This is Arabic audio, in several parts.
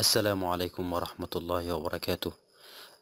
السلام عليكم ورحمة الله وبركاته.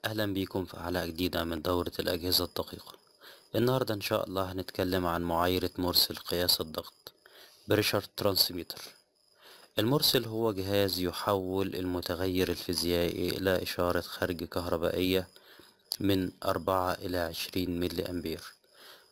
أهلا بكم في حلقة جديدة من دورة الأجهزة الدقيقة. النهاردة إن شاء الله هنتكلم عن معايرة مرسل قياس الضغط pressure transmitter. المرسل هو جهاز يحول المتغير الفيزيائي إلى إشارة خارج كهربائية من أربعة إلى عشرين ملي أمبير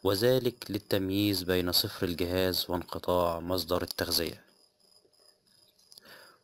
وذلك للتمييز بين صفر الجهاز وانقطاع مصدر التغذية.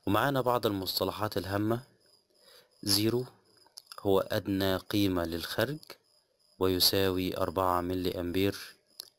ومعانا بعض المصطلحات الهامة. Zero هو أدنى قيمة للخرج ويساوي أربعة ملي أمبير.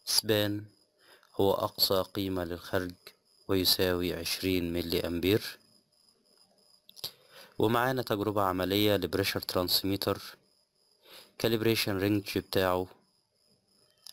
Span هو أقصى قيمة للخرج ويساوي عشرين ملي أمبير. ومعانا تجربة عملية ل pressure transmitter. Calibration range بتاعه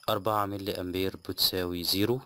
أربعة ملي أمبير بتساوي zero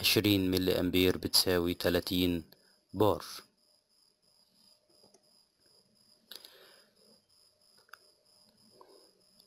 عشرين ملي أمبير بتساوي تلاتين. بار.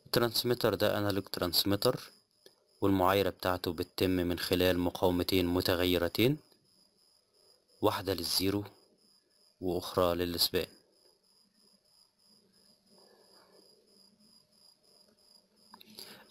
ال transmitter ده analog transmitter والمعايرة بتاعته بتتم من خلال مقاومتين متغيرتين واحدة لل zero وأخرى لل span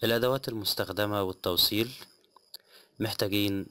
الأدوات المستخدمة والتوصيل محتاجين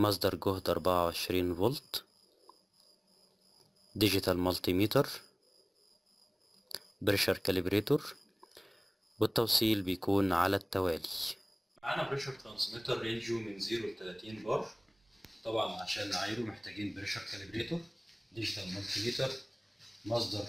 مصدر جهد أربعة وعشرين فولت digital multimeter pressure calibrator والتوصيل بيكون على التوالي. معانا بريشر ترانسميتر رينجو من 0 ل 30 بار. طبعا عشان نعايره محتاجين pressure calibrator digital multimeter مصدر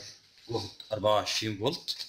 جهد 24 فولت.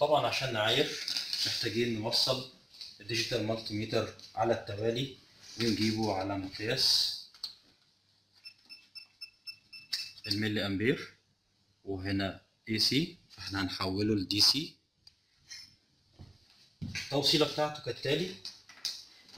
طبعا عشان نعاير محتاجين نوصل ال digital multimeter على التوالي ونجيبه على مقياس الملي أمبير. وهنا AC فاحنا هنحوله ل DC التوصيلة بتاعته كالتالي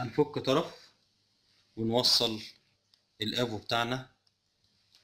هنفك طرف ونوصل ال AVO بتاعنا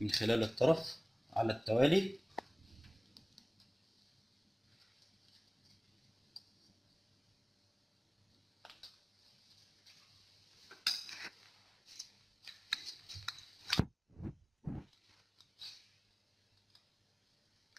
من خلال الطرف على التوالي.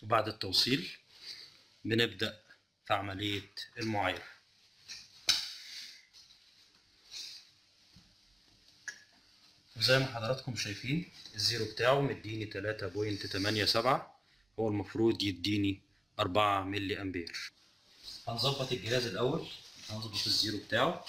وبعد التوصيل بنبدأ في عملية المعايرة. وزي ما حضراتكم شايفين ال zero بتاعه مديني تلاتة point تمانية سبعة هو المفروض يديني أربعة ملي أمبير. هنظبط الجهاز الأول هنظبط ال zero بتاعه.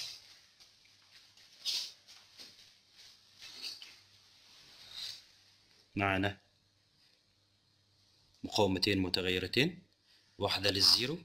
معانا؟ مقاومتين متغيرتين واحدة لل zero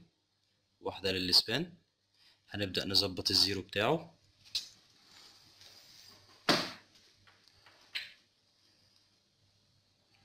واحدة لل span. هنبدأ نظبط ال zero بتاعه.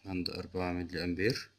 عند أربعة ملي أمبير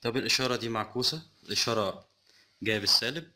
طب الإشارة دي معكوسة؟ الإشارة جاية بالسالب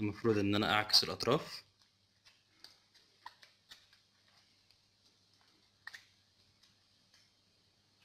المفروض إن أنا أعكس الأطراف.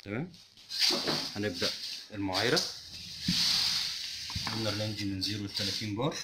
تمام؟ هنبدأ المعايرة. قلنا ال range من zero لتلاتين بار.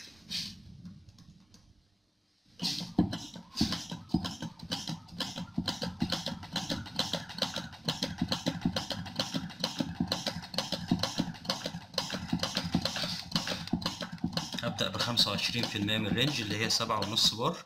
هبدأ بخمسة وعشرين في المية من ال range اللي هي سبعة ونص بار.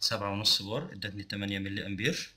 سبعة ونص بار ادتني تمانية ملي أمبير.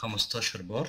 خمستاشر بار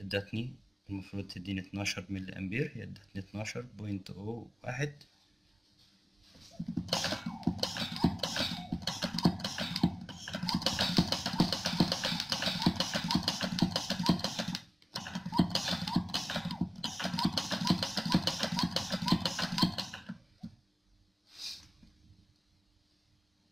ادتني المفروض تديني اتناشر ملي أمبير هي ادتني اتناشر point أو واحد.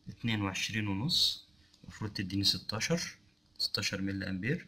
اتنين وعشرين ونص المفروض تديني ستاشر. 16 ملي أمبير.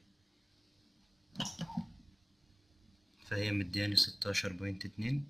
فهي مدياني 16.2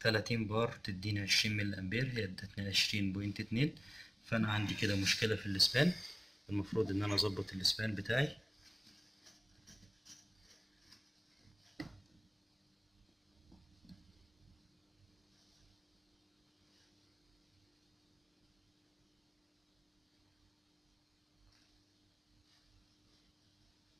30 بار تديني 20 ملي أمبير هي ادتني 20.2 فأنا عندي كده مشكلة في الإسبان. المفروض إن أنا أظبط الإسبان بتاعي.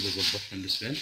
كده ظبطنا السبان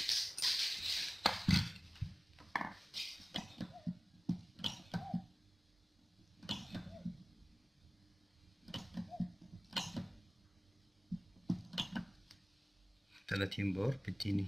تلاتين بار بتديني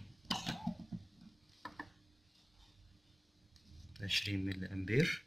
عشرين ملي أمبير.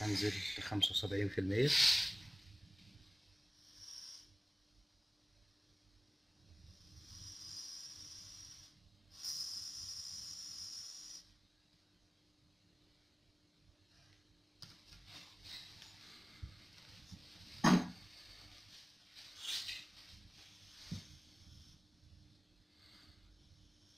هنزل لخمسة وسبعين في المية.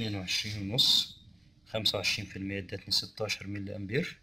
اتنين وعشرين ونص خمسة وعشرين في المية ادتني ستاشر ملي أمبير.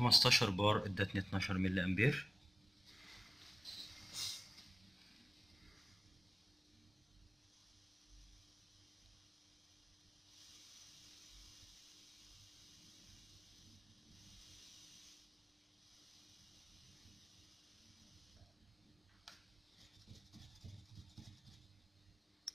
خمستاشر بار ادتني اتناشر ملي أمبير.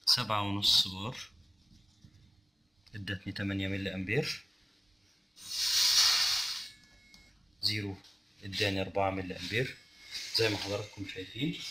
سبعة ونص بار ادتني تمانية ملي أمبير. zero اداني أربعة ملي أمبير زي ما حضراتكم شايفين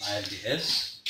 معايا الجهاز.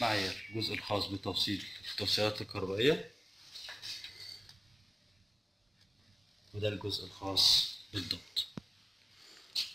معايا الجزء الخاص بتوصيل التوصيلات الكهربائية. وده الجزء الخاص بالضبط.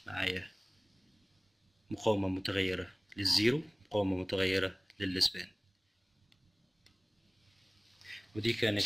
معايا مقاومة متغيرة لل zero مقاومة متغيرة لل span. ودي كانت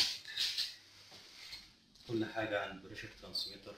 كل حاجة عن pressure transmitter.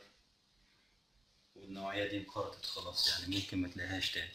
والنوعية دي انقرضت خلاص يعني ممكن ما تلاقيهاش تاني.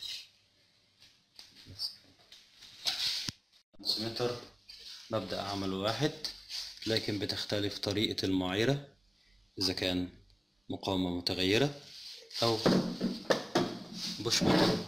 transmitter مبدأ عمله واحد لكن بتختلف طريقة المعايرة إذا كان مقاومة متغيرة أو push موتور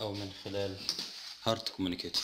أو من خلال هارت كوميونيكيتور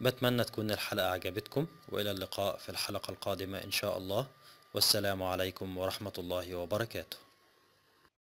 بتمنى تكون الحلقة عجبتكم وإلى اللقاء في الحلقة القادمة إن شاء الله. والسلام عليكم ورحمة الله وبركاته.